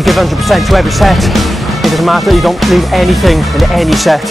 you give 100% to every set, it doesn't matter, you don't leave anything in any set.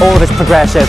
All of it's progressive.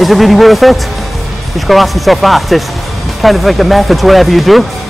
Is it really worth it? You just gotta ask yourself that. It's kind of like the method to whatever you do.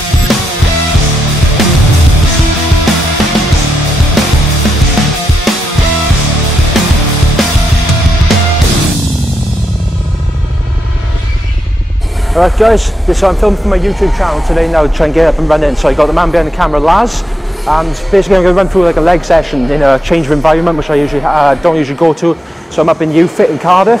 Alright guys, so I'm filming for my YouTube channel today now to try and get up and running. So I got the man behind the camera, Laz, and basically I'm going to run through like a leg session in a change of environment, which I usually uh, don't usually go to. So I'm up in UFIT in Cardiff.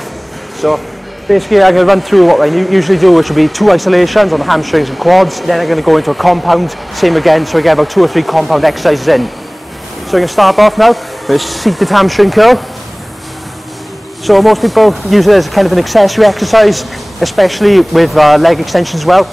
So basically I'm going to run through what I usually do, which will be two isolations on the hamstrings and quads. Then I'm going to go into a compound, same again, so I get about two or three compound exercises in. So I'm going to start off now with seated hamstring curl. So most people use it as kind of an accessory exercise, especially with uh, leg extensions as well.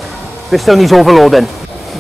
This still needs overloading.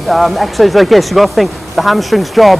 Um, exercise like this, you've got to think the hamstring's job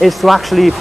is to actually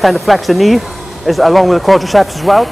kind of flex the knee as, along with the quadriceps as well.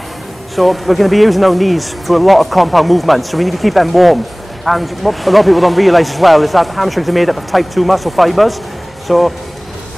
So we're going to be using our knees for a lot of compound movements, so we need to keep them warm. And what a lot of people don't realise as well is that the hamstrings are made up of type 2 muscle fibres. So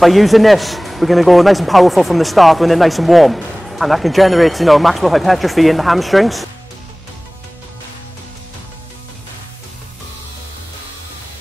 by using this, we're going to go nice and powerful from the start when they're nice and warm and that can generate you know maximal hypertrophy in the hamstrings.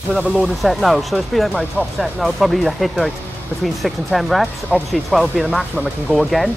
So another loading set now. So it's been like my top set now, probably hit like between six and 10 reps. Obviously 12 being the maximum, I can go again.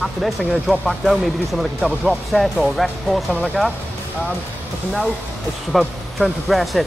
After this, I'm going to drop back down, maybe do something like a double drop set or rest pause, something like that. Um, but for now, it's just about trying to progress it.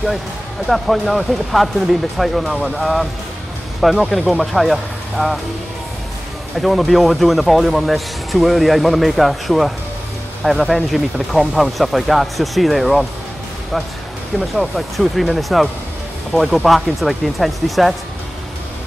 Guys, at that point now, I think the pad's going to be a bit tighter on that one, um, but I'm not going to go much higher. Uh, I don't want to be overdoing the volume on this too early. I want to make uh, sure I have enough energy in me for the compound stuff like that. So you'll see later on. But give myself like two or three minutes now before I go back into like the intensity set.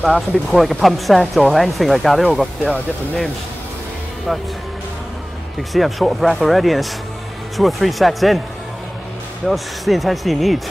Uh, some people call it like a pump set or anything like that. They all got uh, different names. But you can see I'm short of breath already and it's two or three sets in. That's the intensity you need.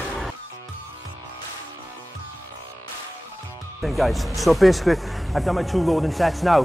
Guys, so basically I've done my two loading sets now.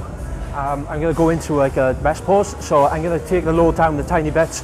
Um, I'm going to go into like a rest pause. So I'm going to take the load down the tiny bit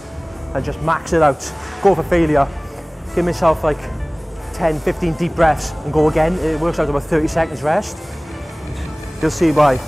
and just max it out. Go for failure. Give myself like 10, 15 deep breaths and go again. It works out about 30 seconds rest. You'll see why.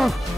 Ah!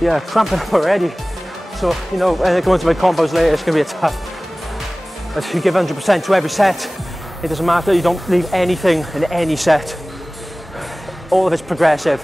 Yeah, cramping up already. So, you know, when I go into my combos later, it's gonna be a tough. But you give 100% to every set, it doesn't matter, you don't leave anything in any set. All of it's progressive.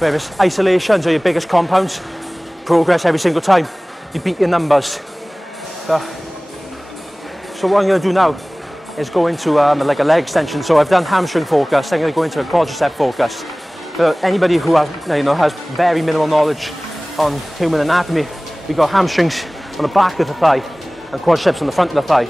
Whether it's isolations or your biggest compounds, progress every single time. You beat your numbers. So, So what I'm to do now is go into um, like a leg extension. So I've done hamstring focus. I'm going to go into a quadricep focus. For anybody who has, you know, has very minimal knowledge on human anatomy, we've got hamstrings on the back of the thigh and quadriceps on the front of the thigh.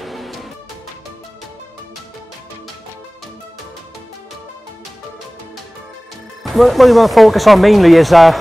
What you want to focus on mainly is uh,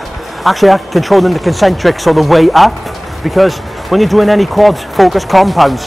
actually controlling the concentrics or the way up because when you're doing any quad focused compounds,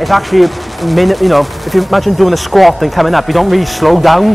it's actually a minute, you know, if you imagine doing a squat and coming up, you don't really slow down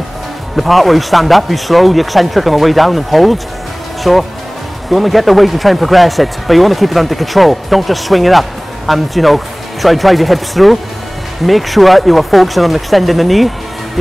the part where you stand up, you slow the eccentric on the way down and hold. So you want to get the weight and try and progress it, but you want to keep it under control. Don't just swing it up and, you know, try and drive your hips through. Make sure you are focusing on extending the knee.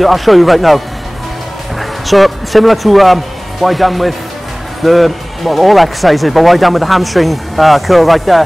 I'll show you right now. So similar to um, what I done with the well all exercises, but what I done with the hamstring uh, curl right there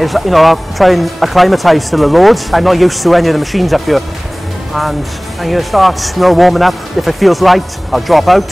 is you know I'll try and acclimatise to the loads. I'm not used to any of the machines up here, and I'm going to start you know warming up. If it feels light, I'll drop out,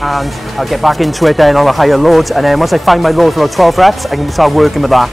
and I'll get back into it then on a higher load. And then once I find my load for about 12 reps, I can start working with that.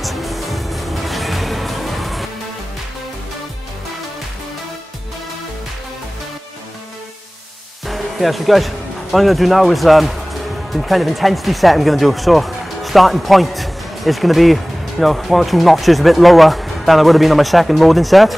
Yeah, so guys, what I'm going to do now is um, the kind of intensity set I'm going to do. So starting point is going to be, you know, one or two notches a bit lower than I would have been on my second loading set.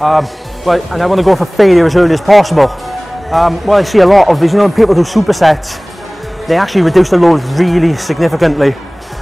Um, right, and I want to go for failure as early as possible. Um, what I see a lot of is, you know, people do supersets, they actually reduce the load really significantly.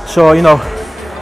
So, you know,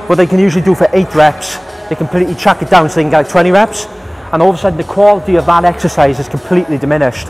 what they can usually do for eight reps, they completely track it down so they can get like 20 reps. And all of a sudden the quality of that exercise is completely diminished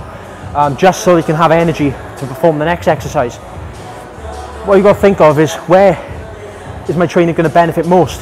um, just so they can have energy to perform the next exercise. What you've got to think of is where is my training going to benefit most?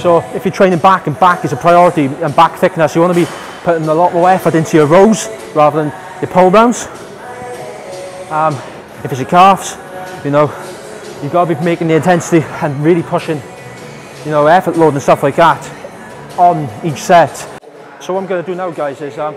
So if you're training back and back is a priority and back thickness, you want to be putting a lot more effort into your rows rather than your pull downs. Um, if it's your calves, you know, you've got to be making the intensity and really pushing, you know, effort load and stuff like that on each set. So what I'm going to do now, guys, is um,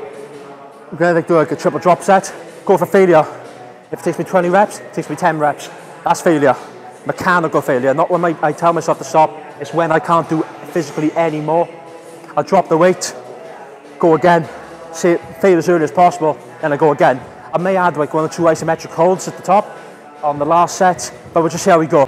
I'm going to do like a triple drop set, go for failure. If it takes me 20 reps, it takes me 10 reps. That's failure. Mechanical failure, not when I tell myself to stop, it's when I can't do physically anymore. I'll drop the weight, go again, say fail as early as possible, and I go again. I may add like one or two isometric holds at the top on the last set, but we'll just see how we go.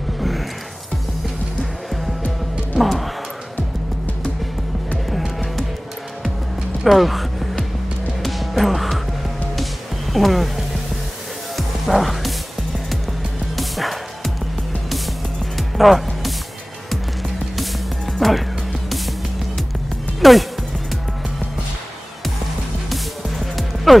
ừ.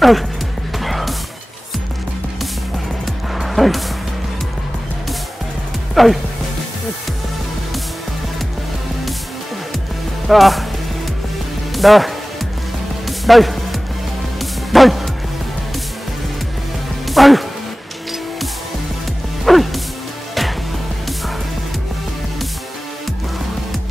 Ừ. Ừ. Ừ. À. đây đây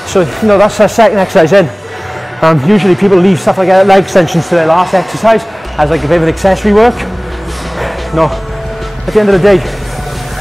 So, you know, that's our second exercise in. Um, usually people leave stuff like leg extensions to their last exercise as like a bit of an accessory work. No, at the end of the day,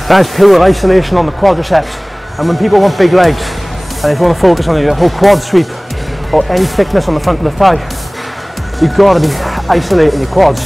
that is pure isolation on the quadriceps. And when people want big legs and they want to focus on your whole quad sweep or any thickness on the front of the thigh, you've got to be isolating your quads.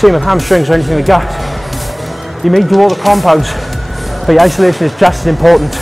Same with hamstrings or anything like that. You may do all the compounds, but your isolation is just as important.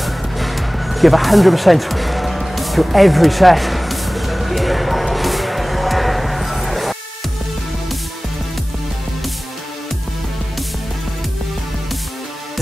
Give 100% to every set.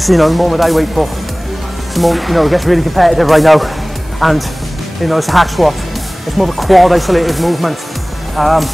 you know, the moment I wait for, the moment, you know, it gets really competitive right now. And, you know, it's a hack squat. It's more of a quad isolated movement. Um,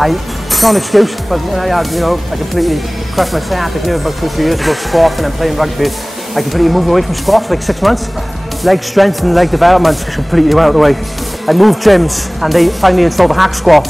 I, it's not an excuse, but I you know, I completely crushed my sciatic nerve about two, three years ago squatting and playing rugby. I completely moved away from squat for like six months. Leg strength and leg development completely went out of the way. I moved gyms and they finally installed a hack squat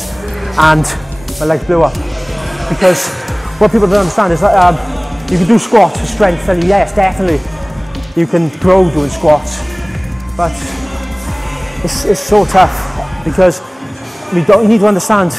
and my legs blew up. because what people don't understand is that um, you can do squats for strength and yes, definitely you can grow doing squats, but it's, it's so tough because we don't you need to understand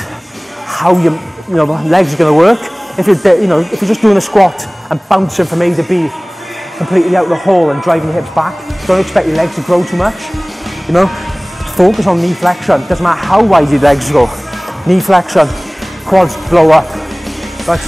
how your you know legs are going to work. If you're you know if you're just doing a squat and bouncing from A to B completely out of the hole and driving your hips back, don't expect your legs to grow too much. You know, focus on knee flexion. Doesn't matter how wide your legs go. Knee flexion, quads blow up. But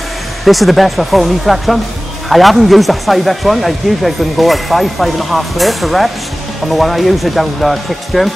this is the best for full knee flexion. I haven't used a the Cybex one. I usually can go at five, five and a half plates for reps on the one I use it down the kicks gym.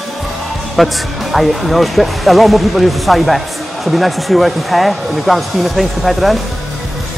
But I, you know, a lot more people use the side Cybex, so it'd be nice to see where I compare in the grand scheme of things compared to them.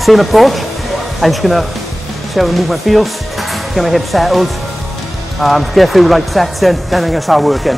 Same approach. I'm just gonna see how the movement feels, get my hips settled, um, get few like sets in, then I'm gonna start working.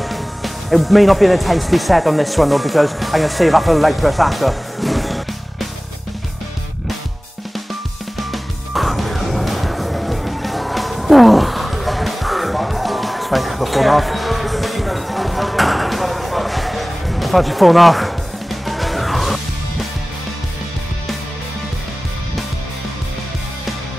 It may not be an intensity set on this one though because I'm to save up for the leg press after. It's fine, I've got four and a half. I've had four and a half.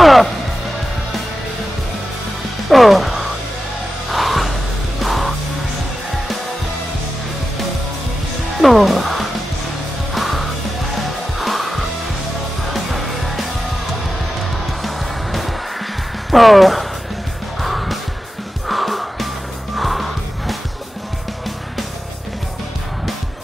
Ah! Oh! Oh.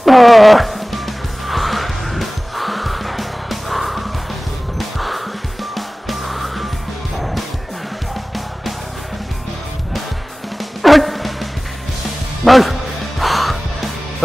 Oh.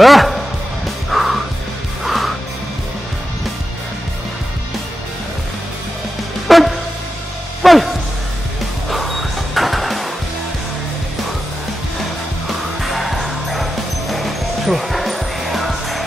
Ah!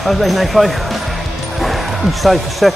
I was like 95 each side for six.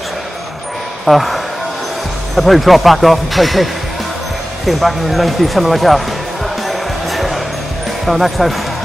Uh, I probably drop back off and try to take, take it back in the 90, something like that. So next time,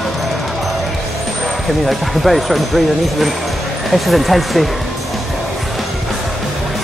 give me like I barely starting to breathe. I need to, this is intensity.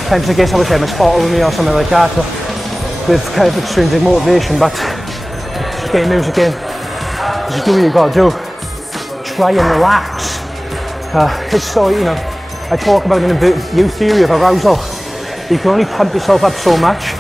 Times I guess I wish I had my spot over me or something like that with kind of extrinsic motivation, but just getting music again. Just do what you gotta do. Try and relax. Uh, it's so, you know, I talk about in the youth theory of arousal. You can only pump yourself up so much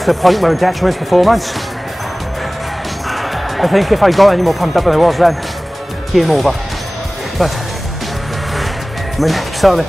to the point where it detriments performance. I think if I got any more pumped up than I was then, game over. But I mean, of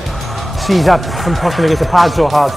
she's up from pushing against the pad so hard.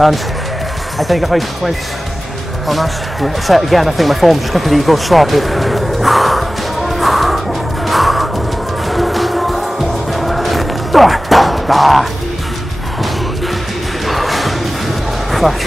And I think if I went on that set again, I think my form's just completely go sloppy. ah. Fuck.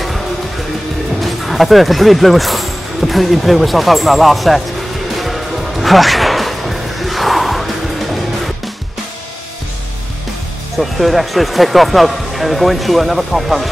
I think I completely blew, completely blew myself out in that last set. Fuck. So third exercise ticked off now and we're going to another compound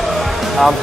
um,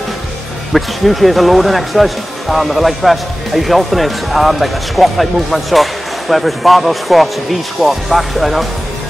which usually is a loading exercise um, of a leg press. I usually alternate um, like a squat type movement so whether it's barbell squats, V squat, back, I know,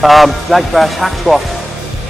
um, leg press, hack squat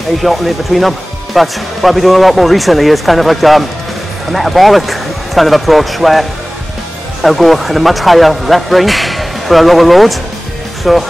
I usually alternate between them. But what I've been doing a lot more recently is kind of like um, a metabolic kind of approach where I'll go in a much higher rep range for a lower load. So,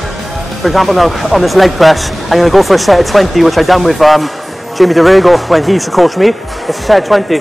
for example, now on this leg press, I'm going to go for a set of 20, which I done with um, Jamie DeRego when he used to coach me. It's a set of 20,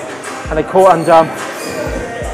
and I go and um,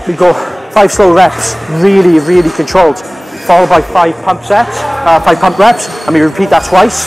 we go five slow reps, really, really controlled, followed by five pump sets, uh, five pump reps, and we repeat that twice.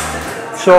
So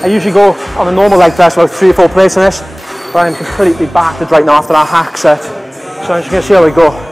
I usually go on a normal leg press about three or four plates on this, but I'm completely battered right now after that hack set. So I'm just gonna see how we go.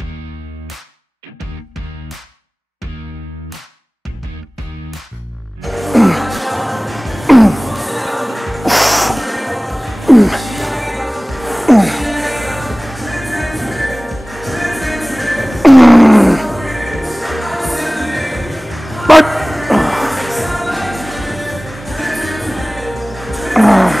I.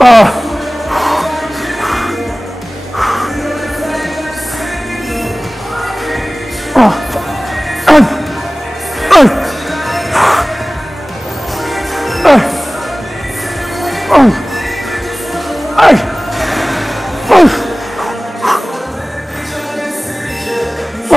Uh,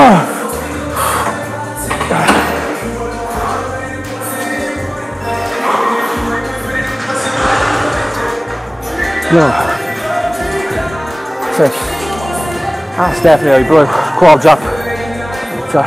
Ah! No. Six. Ah, that's definitely how you blow quads up. So,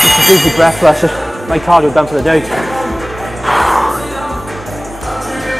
just completely breathless. Just my cardio done for the day.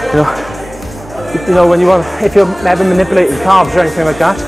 You know, you know when you want, if you're ever manipulating carbs or anything like that,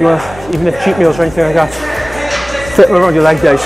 you want, even if cheat meals or anything like that, fit them around your leg days.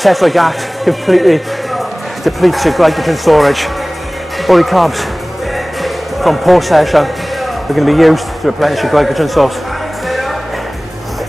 Sets like that completely depletes your glycogen storage the carbs from post session are going to be used to replenish your glycogen source.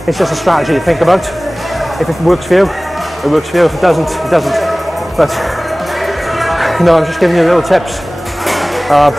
It's just a strategy to think about. If it works for you, it works for you. If it doesn't, it doesn't. But you know, I'm just giving you little tips. Uh,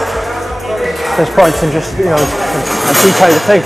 there's points in just you know, and, see how to think.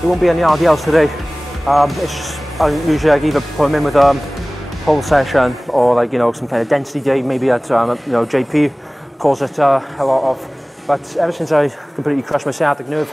There won't be any RDLs today. Um, it's just I usually like either put them in with a um, session or like you know some kind of density day. Maybe at um, you know JP calls it uh, a lot of. But ever since I completely crushed my sciatic nerve,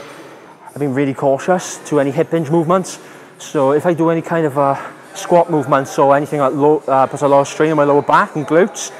I've been really cautious to any hip hinge movements. So if I do any kind of uh, squat movements or anything that low, uh, puts a lot of strain on my lower back and glutes,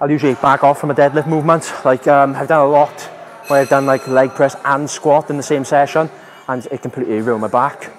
I'll usually back off from a deadlift movement. Like um, I've done a lot where I've done like leg press and squat in the same session, and it completely ruined my back.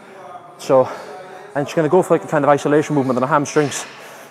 So and she's going to go for like a kind of isolation movement on the hamstrings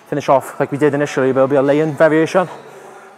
finish off like we did initially but it'll be a lay-in variation.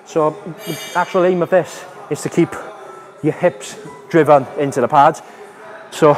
So the actual aim of this is to keep your hips driven into the pad. So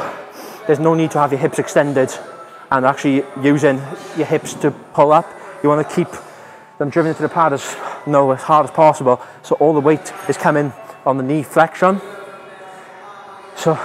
there's no need to have your hips extended and actually using your hips to pull up. You want to keep them driven into the pad as you know, as hard as possible. So all the weight is coming on the knee flexion. So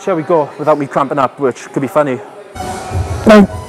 shall we go without me cramping up which could be funny no.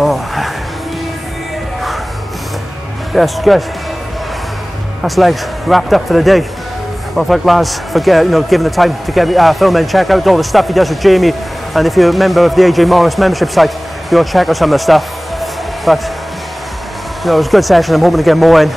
Oh. Yes, good. That's legs wrapped up for the day. Well, thank Laz for get, you know, giving the time to get me uh, film and check out all the stuff he does with Jamie. And if you're a member of the AJ Morris membership site, you'll check out some of the stuff. But you know, it was a good session. I'm hoping to get more in.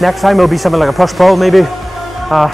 Next time it'll be something like a push pull, maybe. Uh,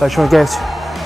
but I just want to get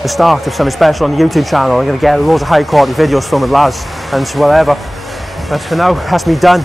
the start of something special on the YouTube channel. I'm going to get loads of high quality videos filmed with Laz and whatever. But for now, that's me done.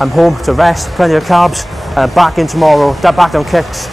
I'm home to rest, plenty of carbs, uh, back in tomorrow, back down kicks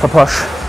for push.